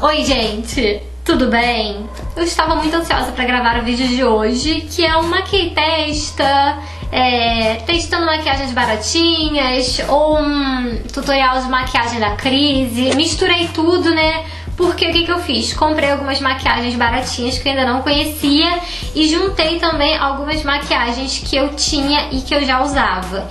Oi, gente! Tudo bem? Eu estava muito ansiosa para gravar o vídeo de hoje, que é uma que testa, é, testando maquiagens baratinhas, ou um tutorial de maquiagem da crise. Misturei tudo, né? Porque o que, que eu fiz? Comprei algumas maquiagens baratinhas que eu ainda não conhecia e juntei também algumas maquiagens que eu tinha e que eu já usava.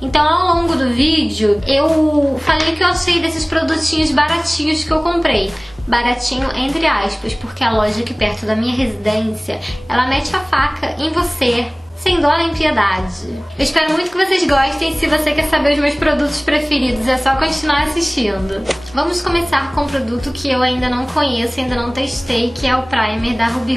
Então ao longo do vídeo eu falei que eu achei desses produtinhos baratinhos que eu comprei baratinho entre aspas, porque a loja aqui perto da minha residência, ela mete a faca em você, sem dó nem piedade. Eu espero muito que vocês gostem. Se você quer saber os meus produtos preferidos, é só continuar assistindo. Vamos começar com um produto que eu ainda não conheço, ainda não testei, que é o primer da Ruby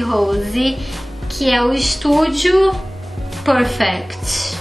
Rose, que é o Studio Perfect.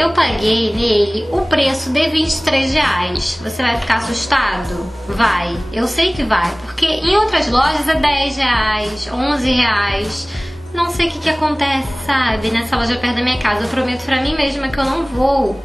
Eu paguei nele o preço de 23 reais. Você vai ficar assustado? Vai. Eu sei que vai, porque em outras lojas é 10 reais, 11 reais. Não sei o que, que acontece, sabe? Nessa loja perto da minha casa. Eu prometo pra mim mesma que eu não vou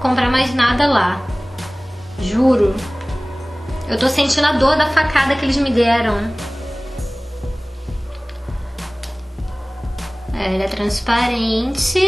comprar mais nada lá. Juro. Eu tô sentindo a dor da facada que eles me deram. É, ele é transparente.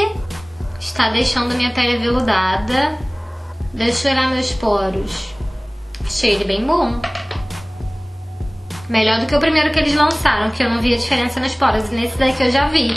Está deixando minha pele aveludada. Deixa eu olhar meus poros. Achei ele bem bom. Melhor do que o primeiro que eles lançaram, que eu não via diferença nos poros. E nesse daqui eu já vi.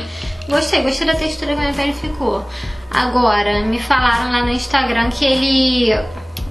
Gostei, gostei da textura que minha pele ficou. Agora, me falaram lá no Instagram que ele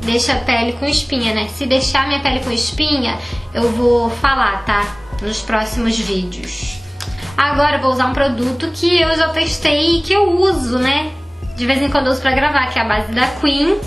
deixa a pele com espinha, né? Se deixar minha pele com espinha, eu vou falar, tá? Nos próximos vídeos. Agora eu vou usar um produto que eu já testei e que eu uso, né? De vez em quando eu uso pra gravar, que é a base da Queen.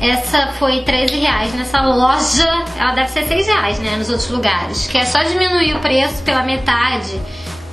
Essa foi 13 reais nessa loja. Ela deve ser 6 reais, né? Nos outros lugares. Que é só diminuir o preço pela metade.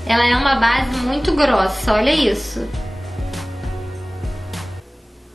Ela é uma base muito grossa, olha isso.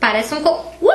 Parece um co... Ui!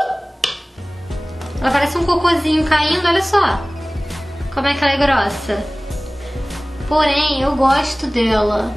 Ela parece um cocôzinho caindo, olha só. Como é que ela é grossa. Porém, eu gosto dela.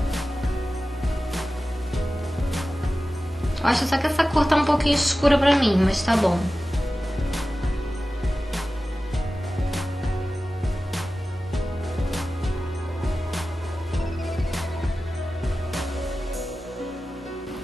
Eu acho só que essa cor tá um pouquinho escura pra mim, mas tá bom.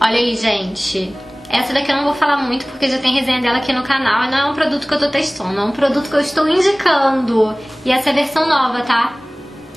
Olha aí, gente. Essa daqui eu não vou falar muito porque já tem resenha dela aqui no canal e não é um produto que eu tô testando, é um produto que eu estou indicando. E essa é a versão nova, tá?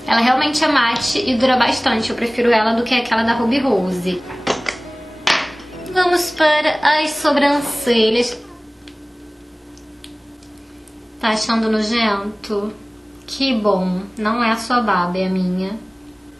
Ela realmente é mate e dura bastante. Eu prefiro ela do que aquela da Ruby Rose. Vamos para as sobrancelhas. Tá achando nojento? Que bom. Não é a sua baba, é a minha.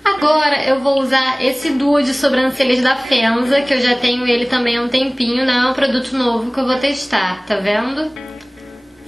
Agora eu vou usar esse duo de sobrancelhas da Fenza, que eu já tenho ele também há um tempinho, não é um produto novo que eu vou testar, tá vendo?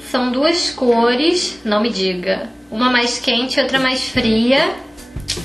São duas cores, não me diga. Uma mais quente e outra mais fria.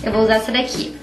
Eu vou usar essa daqui.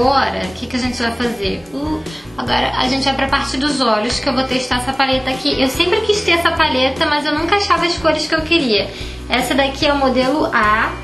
Agora, o que, que a gente vai fazer? Uh, agora a gente vai pra parte dos olhos, que eu vou testar essa paleta aqui. Eu sempre quis ter essa paleta, mas eu nunca achava as cores que eu queria. Essa daqui é o modelo A.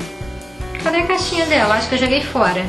Cadê a caixinha dela? Acho que eu joguei fora.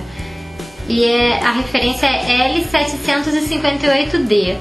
E é, a referência é L758D.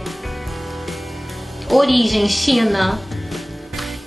Origem, China.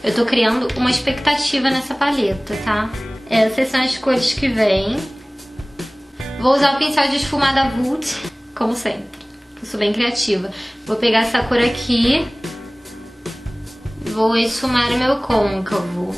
Eu tô criando uma expectativa nessa paleta, tá? Essas são as cores que vem. Vou usar o pincel de esfumar da Vult, como sempre. Eu sou bem criativa. Vou pegar essa cor aqui. Vou esfumar o meu côncavo.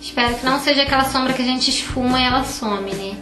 Espero que não seja aquela sombra que a gente esfuma e ela some, né?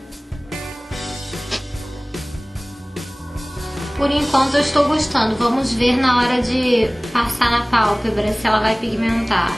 Por enquanto eu estou gostando. Vamos ver na hora de passar na pálpebra se ela vai pigmentar.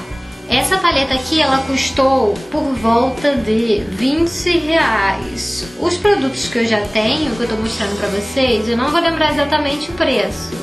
Essa paleta aqui, ela custou por volta de 20 reais. Os produtos que eu já tenho, que eu tô mostrando pra vocês, eu não vou lembrar exatamente o preço.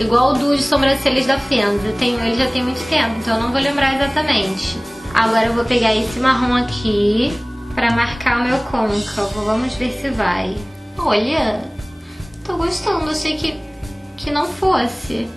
Igual o do de sobrancelhas da Fenza, eu tenho, ele já tem muito tempo, então eu não vou lembrar exatamente. Agora eu vou pegar esse marrom aqui pra marcar o meu côncavo. Vamos ver se vai. Olha, tô gostando, achei que, que não fosse.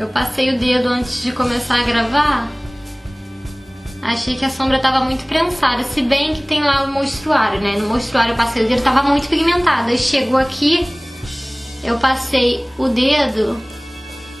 Eu passei o dedo antes de começar a gravar. Achei que a sombra tava muito prensada, se bem que tem lá o mostruário, né? No mostruário eu passei o dedo, tava muito pigmentada. E chegou aqui, eu passei o dedo,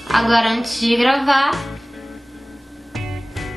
agora antes de gravar.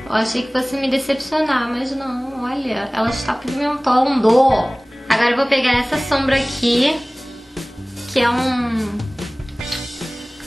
Eu achei que fosse me decepcionar, mas não, olha, ela está pigmentando. Agora eu vou pegar essa sombra aqui, que é um,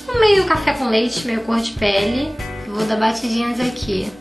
um meio café com leite, meio cor de pele. Vou dar batidinhas aqui.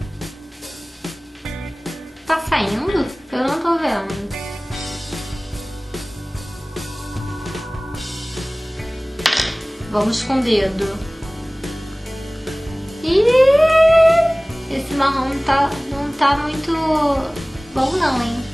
Tá saindo? Eu não tô vendo. Vamos com o dedo. E esse marrom tá, não tá muito bom não, hein?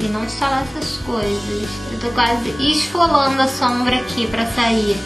E não instalar essas coisas. Eu tô quase esfolando a sombra aqui pra sair.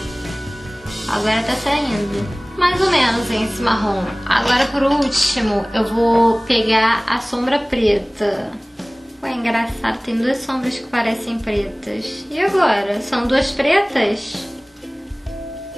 Agora tá saindo mais ou menos em esse marrom. Agora por último, eu vou pegar a sombra preta. Ué, engraçado, tem duas sombras que parecem pretas. E agora? São duas pretas?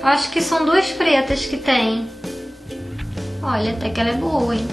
Acho que são duas pretas que tem. Olha, até que ela é boa, hein?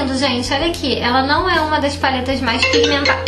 Resumindo, gente, olha aqui. Ela não é uma das paletas mais pigmentadas.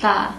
Tá.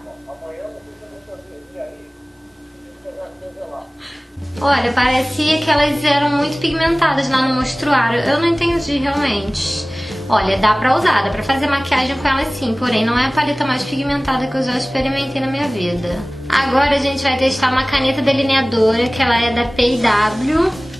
Olha, parecia que elas eram muito pigmentadas lá no mostruário. Eu não entendi realmente. Olha, dá pra usar, dá pra fazer maquiagem com elas sim, porém não é a paleta mais pigmentada que eu já experimentei na minha vida. Agora a gente vai testar uma caneta delineadora, que ela é da P&W.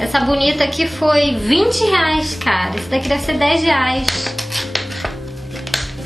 Essa bonita aqui foi 20 reais, cara. Esse daqui deve ser 10 reais.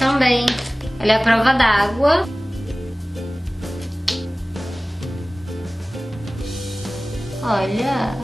Também. Ela é a prova d'água. Olha.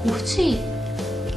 Curti.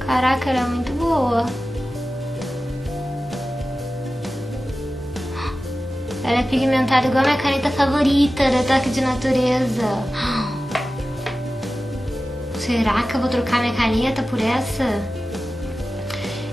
Caraca, ela é muito boa. Ela é pigmentada igual a minha caneta favorita da Toque de Natureza. Será que eu vou trocar minha caneta por essa?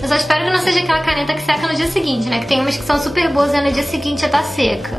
Eu só espero que não seja aquela caneta que seca no dia seguinte, né? Que tem umas que são super boas e no dia seguinte já tá seca.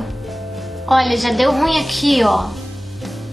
Olha, já deu ruim aqui, ó.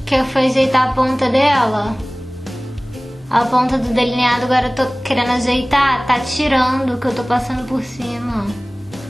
Que eu fui ajeitar a ponta dela. A ponta do delineado agora eu tô querendo ajeitar, tá tirando que eu tô passando por cima.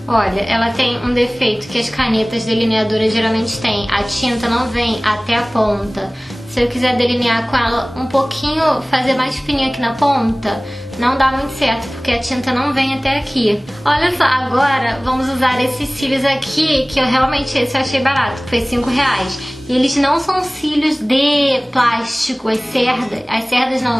Olha, ela tem um defeito que as canetas delineadoras geralmente têm. A tinta não vem até a ponta. Se eu quiser delinear com ela um pouquinho, fazer mais fininha aqui na ponta, não dá muito certo, porque a tinta não vem até aqui. Olha só, agora vamos usar esses cílios aqui, que eu realmente esse eu achei barato, foi 5 reais. E eles não são cílios de plástico, as cerdas, as cerdas não,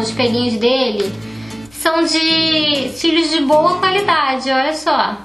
os pelinhos dele são de cílios de boa qualidade, olha só.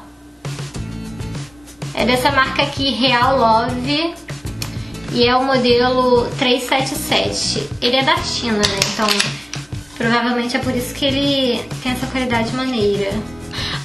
É dessa marca aqui, Real Love e é o modelo 377. Ele é da China, né? Então, provavelmente é por isso que ele tem essa qualidade maneira.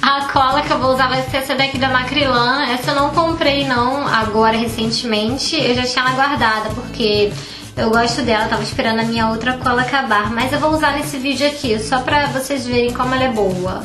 A cola que eu vou usar vai ser essa daqui da Macrilan. Essa eu não comprei não agora recentemente. Eu já tinha ela guardada porque eu gosto dela. Tava esperando a minha outra cola acabar. Mas eu vou usar nesse vídeo aqui só pra vocês verem como ela é boa.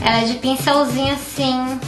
Ela é de pincelzinho assim,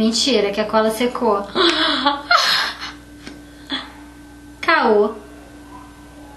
Mentira, que a cola secou. Caô.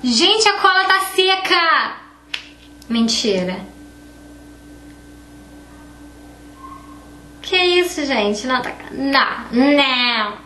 Gente, a cola tá seca! Mentira. Que isso, gente? Não, tá... Não, não.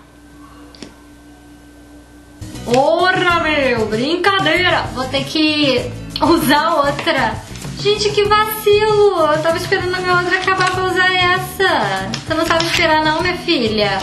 Porra, meu, brincadeira. Vou ter que usar outra. Gente, que vacilo! Eu tava esperando a minha outra acabar pra usar essa. Você não sabe esperar não, minha filha?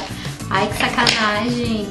Ai, que sacanagem.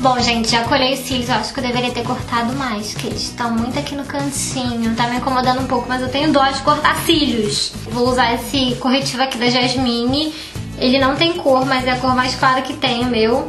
Bom, gente, já colhei os cílios. Eu acho que eu deveria ter cortado mais, que eles estão muito aqui no cantinho. Tá me incomodando um pouco, mas eu tenho dó de cortar cílios. Vou usar esse corretivo aqui da Jasmine. Ele não tem cor, mas é a cor mais clara que tem, o meu.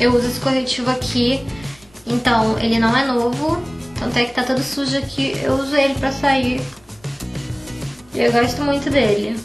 Eu uso esse corretivo aqui. Então, ele não é novo, tanto é que tá todo sujo aqui, eu uso ele pra sair. E eu gosto muito dele.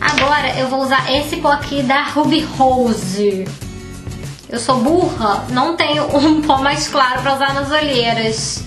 Agora eu vou usar esse pó aqui da Ruby Rose. Eu sou burra, não tenho um pó mais claro pra usar nas olheiras.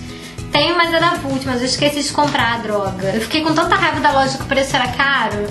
Tenho, mas é da Vult, mas eu esqueci de comprar a droga. Eu fiquei com tanta raiva da loja que o preço era caro.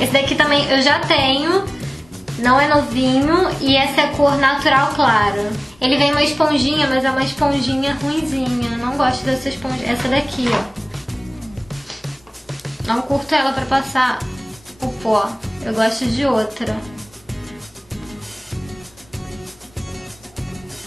Esse daqui também eu já tenho, não é novinho e essa é a cor natural claro. Ele vem uma esponjinha, mas é uma esponjinha ruinzinha. Não gosto dessa esponja. Essa daqui, ó. Não curto ela pra passar o pó. Eu gosto de outra.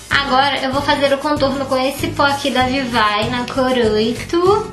Agora eu vou fazer o contorno com esse pó aqui da Vivai na cor 8.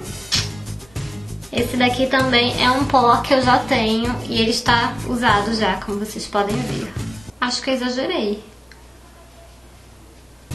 Esse daqui também é um pó que eu já tenho e ele está usado já, como vocês podem ver. Acho que eu exagerei.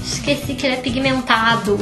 Esqueci que ele é pigmentado.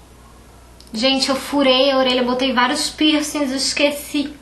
Gente, eu furei a orelha, botei vários piercings, esqueci.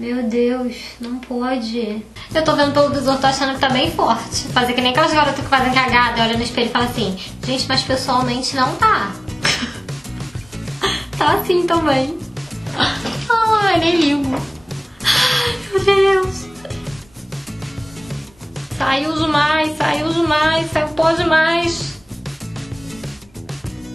Meu Deus, não pode. Eu tô vendo pelo visor, tô achando que tá bem forte. Fazer que nem aquelas garotas que fazem cagada, olha no espelho e fala assim, gente, mas pessoalmente não tá. tá assim também. Ai, nem ligo. Meu Deus. Saiu demais, saiu demais, saiu pó demais.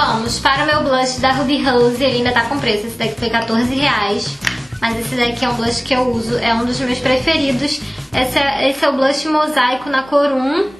Vamos para o meu blush da Ruby Rose, ele ainda tá com preço, esse daqui foi 14 reais. Mas esse daqui é um blush que eu uso, é um dos meus preferidos. Esse é, esse é o blush mosaico na cor 1.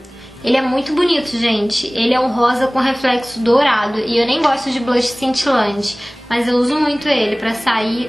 Ele é muito bonito, gente. Ele é um rosa com reflexo dourado. E eu nem gosto de blush cintilante, mas eu uso muito ele pra sair.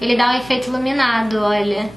Ele dá um efeito iluminado, olha.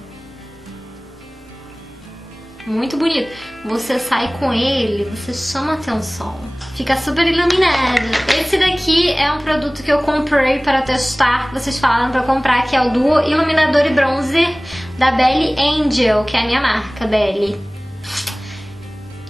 Muito bonito. Você sai com ele, você chama atenção. Fica super iluminado. Esse daqui é um produto que eu comprei para testar. Vocês falaram para comprar, que é o Duo Iluminador e Bronzer da Belly Angel, que é a minha marca, Belly.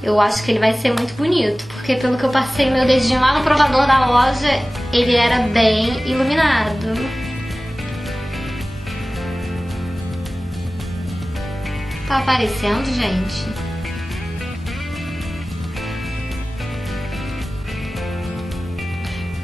Eu acho que ele vai ser muito bonito, porque pelo que eu passei meu dedinho lá no provador da loja, ele era bem iluminado. Tá aparecendo, gente?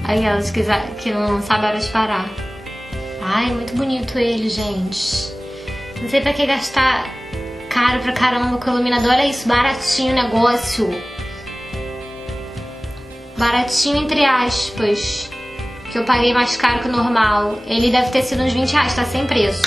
Aí elas que, não sabem de parar. Ai, muito bonito ele, gente. Não sei pra que gastar caro pra caramba com iluminador. Olha isso, baratinho o negócio. Baratinho entre aspas. Que eu paguei mais caro que o normal. Ele deve ter sido uns 20 reais, tá sem preço.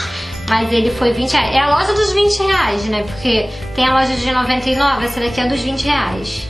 Mas ele foi 20 reais. É a loja dos 20 reais, né? Porque tem a loja de 99, essa daqui é dos 20 reais.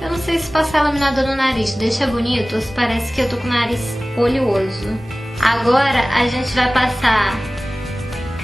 Eu não sei se passar iluminador no nariz deixa bonito ou se parece que eu tô com o nariz oleoso. Agora a gente vai passar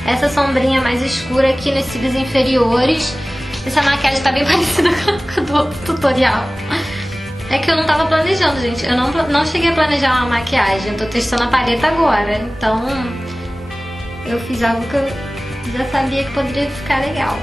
essa sombrinha mais escura aqui nos cílios inferiores. Essa maquiagem tá bem parecida com a do tutorial. É que eu não tava planejando, gente. Eu não, não cheguei a planejar uma maquiagem. Eu tô testando a paleta agora. Então, eu fiz algo que eu já sabia que poderia ficar legal.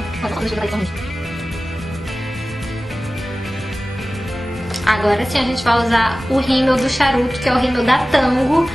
Agora sim a gente vai usar o rímel do charuto, que é o rímel da Tango.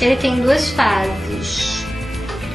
Ele tem duas fases.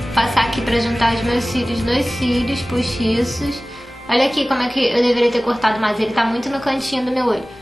Vou passar aqui pra juntar os meus cílios nos cílios postiços. Olha aqui como é que eu deveria ter cortado mais. Ele tá muito no cantinho do meu olho.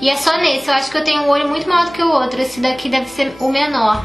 E é só nesse, eu acho que eu tenho um olho muito maior do que o outro. Esse daqui deve ser o menor.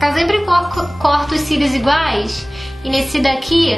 Eu sempre corto os cílios iguais. E nesse daqui,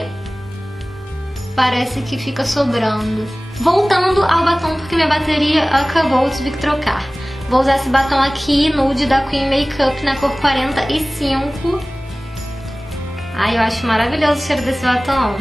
parece que fica sobrando. Voltando ao batom, porque minha bateria acabou, tive que trocar. Vou usar esse batom aqui, nude da Queen Makeup, na cor 45. Ai, eu acho maravilhoso o cheiro desse batom.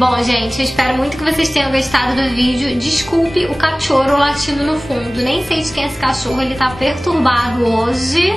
Bom, gente, eu espero muito que vocês tenham gostado do vídeo. Desculpe o cachorro latindo no fundo. Nem sei de quem é esse cachorro, ele tá perturbado hoje.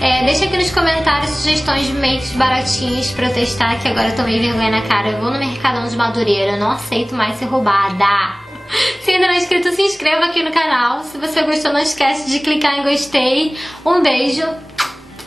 É, deixa aqui nos comentários sugestões de makes baratinhos pra eu testar, que agora eu tomei vergonha na cara. Eu vou no Mercadão de Madureira, não aceito mais ser roubada. Se ainda não é inscrito, se inscreva aqui no canal. Se você gostou, não esquece de clicar em gostei. Um beijo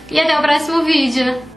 e até o próximo vídeo.